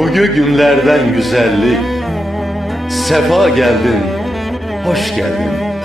Bugün günlerden güzellik. Sefa geldin, hoş geldin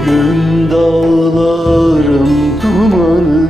Bugün dağlarım dumanı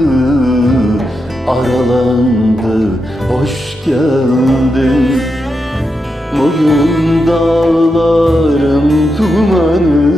aralandı Hoş geldin. Bugün dağlarım dumanı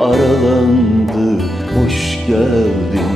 aralandı Hoş geldin.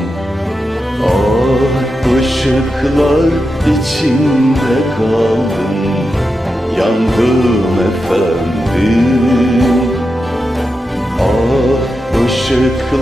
Ah ışıklar içinde kaldım Yandım efendim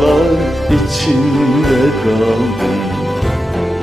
ışıklar içinde kaldım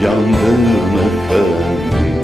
Yandım efendim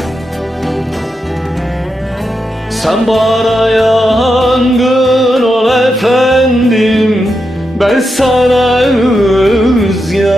Sen bana yangın ol efendim Ben sana rüzgar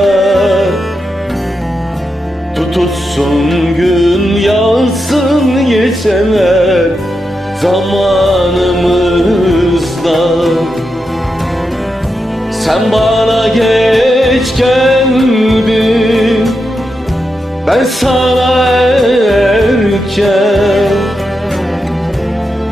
Tutulsun gün yansın geçenler Zamanımızda sen bana geç geldin. Ben sana erken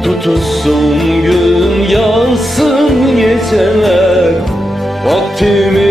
Tutulsun gün yansın geceler. Vaktimiz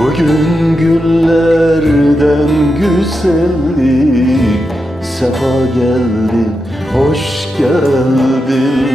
Bugün günlerden güzellik Sefa geldin, hoş geldin.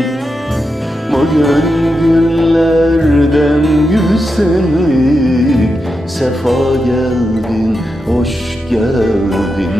Bugün günlerden güzellik Sefa geldin, hoş geldin.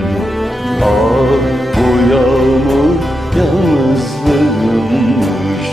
Ah bu yağmur yalnızlığımmış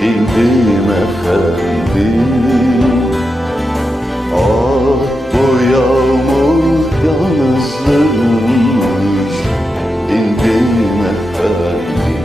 Bildim efendim Ah bu yağmur yalnızlığımmış. Bildim efendim.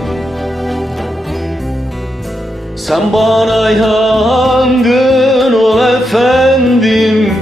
Sen bana yangın ol efendim.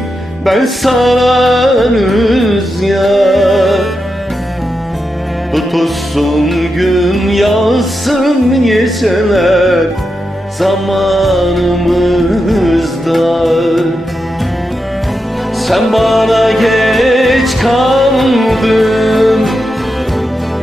Ben sana rüzgar Tutulsun gün yansın geceler. Zamanımızda sen bana geç kaldın.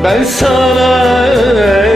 Ben sana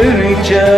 erken.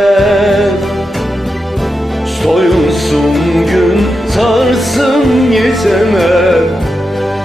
Soyunsun gün sarsın geceler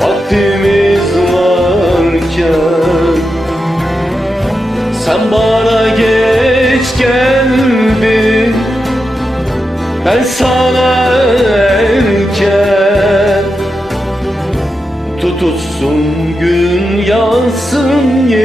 Vaktimiz varken. Sen bana geç geldin. Ben sana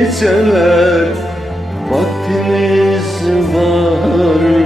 geceler Vaktimiz varken